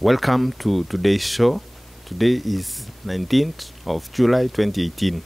Welcome to today's show. Today is 19th of July 2018,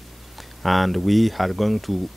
and we are going to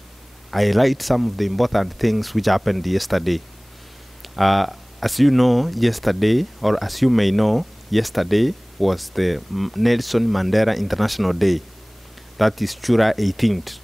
highlight some of the important things which happened yesterday. Uh, as you know, yesterday, or as you may know, yesterday was the Nelson Mandela International Day. That is July 18th.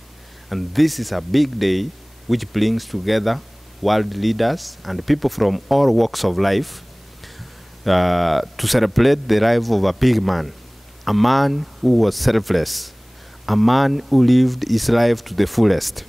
And this is a big day which brings together world leaders and people from all walks of life uh, to celebrate the life of a big man, a man who was selfless, a man who lived his life to the fullest.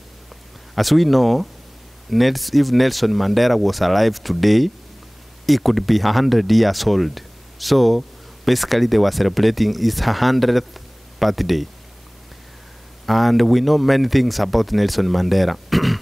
As we know, if Nelson Mandela was alive today, he could be 100 years old. So basically, they were celebrating his 100th birthday. And we know many things about Nelson Mandela.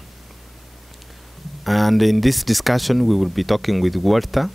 and in this discussion, we will be talking with Walter.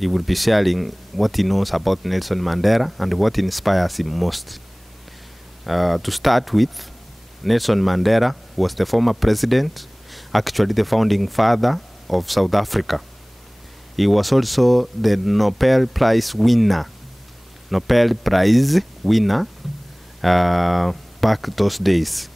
He would be sharing what he knows about Nelson Mandela and what inspires him most. Uh, to start with, Nelson Mandela was the former president, actually the founding father of South Africa. He was also the Nobel Prize winner, Nobel Prize winner uh, back those days.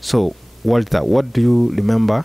So, Walter, what do you remember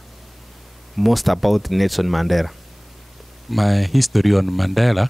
most about Nelson Mandela? My history on Mandela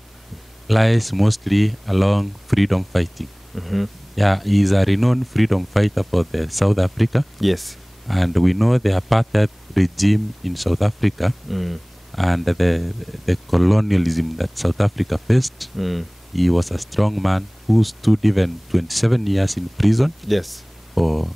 lies mostly along freedom fighting. hmm Yeah, he is a renowned freedom fighter for the South Africa, Yes. and we know the apartheid regime in South Africa Mm. and the, the colonialism that South Africa faced. Mm. He was a strong man who stood even 27 years in prison Yes. for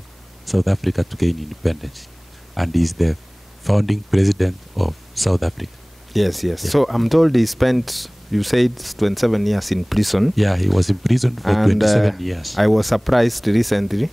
South Africa to gain independence, and is the founding president of South Africa. Yes, yes. Yeah. So I'm told he spent, you said, 27 years in prison. Yeah, he was in prison for And, 27 uh, years. I was surprised recently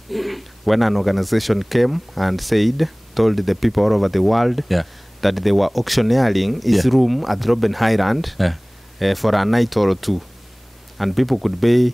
when an organization came and said, told the people all over the world yeah, that they were auctioneering his Yeah. room at robin Highland yeah. uh, for a night or two. And people could pay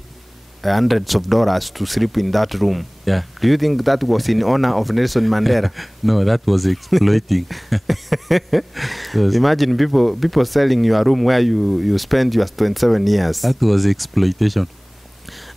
hundreds of dollars to sleep in that room. yeah. Do you think that was in honor of Nelson Mandela? No, that was exploiting. was Imagine people people selling your room where you, you spent your 27 years. that was exploitation.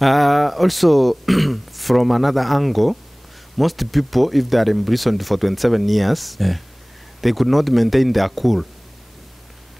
Uh, also, from another angle, most people, if they are imprisoned for 27 years, Yeah, they could not maintain their cool.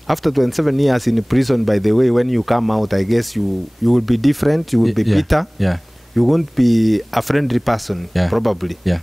After 27 years in prison, by the way, when you come out, I guess you you will be different. You will be yeah, bitter. Yeah, You won't be a friendly person, Yeah. probably. yeah.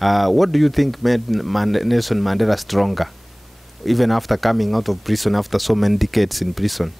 Uh, what do you think made Man- Nelson Mandela stronger, even after coming out of prison after so many decades in prison?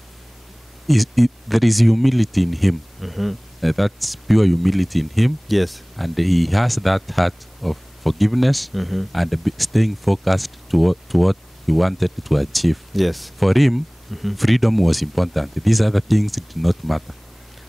Is, it, there is humility in him. hmm Uh, that's pure humility in him, Yes. and he has that heart of forgiveness hmm and staying focused to what, to what he wanted to achieve. Yes. For him, Mhm. freedom was important. These other things did not matter.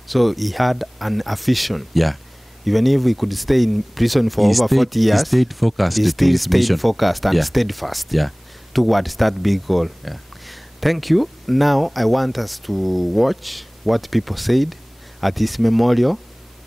So he had an affection. Yeah, Even if he could stay in prison for he over stayed, 40 years, He stayed focused he still stayed mission. focused and Yeah. steadfast yeah, towards that big goal. yeah. Thank you. Now I want us to watch what people said at his memorial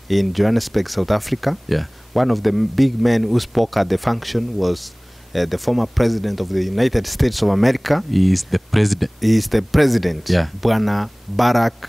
in Johannesburg, South Africa. Yeah. One of the big men who spoke at the function was uh, the former president of the United States of America. He is the president. He is the president, Yeah. Bwana Barack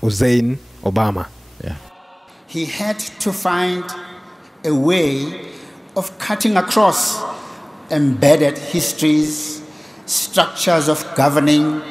Hussein Obama. Yeah. he had to find a way of cutting across embedded histories, structures of governing,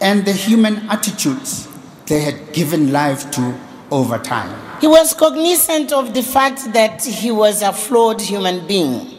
and the human attitudes they had given life to over time. He was cognizant of the fact that he was a flawed human being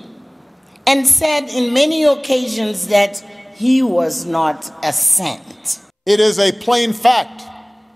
and said in many occasions that he was not a saint. It is a plain fact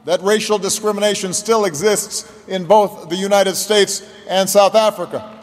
that racial discrimination still exists in both the United States and South Africa.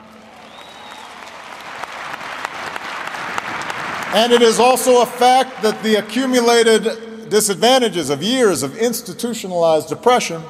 And it is also a fact that the accumulated disadvantages of years of institutionalized oppression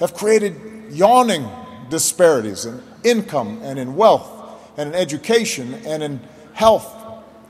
have created yawning disparities in income and in wealth and in education and in health,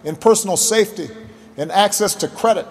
in personal safety, in access to credit.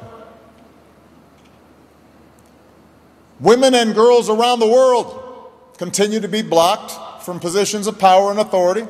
Women and girls around the world continue to be blocked from positions of power and authority.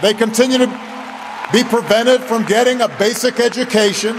They continue to be prevented from getting a basic education.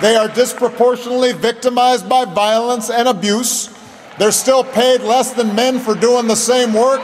They are disproportionately victimized by violence and abuse. They're still paid less than men for doing the same work.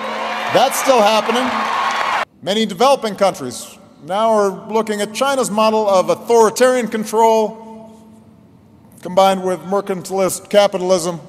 That's still happening. Many developing countries now are looking at China's model of authoritarian control combined with mercantilist capitalism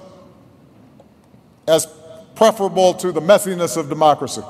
as preferable to the messiness of democracy.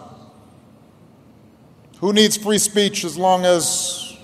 Who needs free speech as long as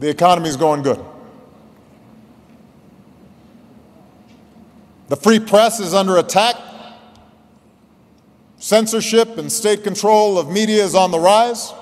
the economy is going good? The free press is under attack. Censorship and state control of media is on the rise.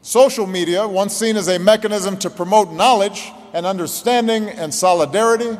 Social media, once seen as a mechanism to promote knowledge and understanding and solidarity,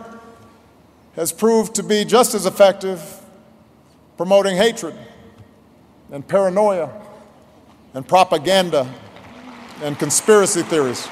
has proved to be just as effective promoting hatred and paranoia and propaganda and conspiracy theories.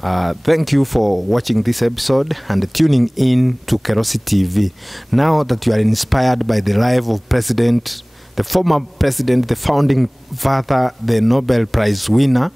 Uh, thank you for watching this episode and tuning in to Kerosi TV. Now that you are inspired by the life of President, the former president, the founding father, the Nobel Prize winner,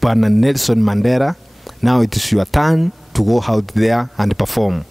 Bwana Nelson Mandela, now it is your turn to go out there and perform.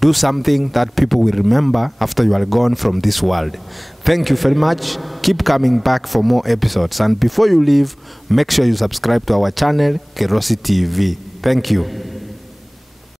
Do something that people will remember after you are gone from this world. Thank you very much. Keep coming back for more episodes. And before you leave, make sure you subscribe to our channel, Kerosi TV. Thank you.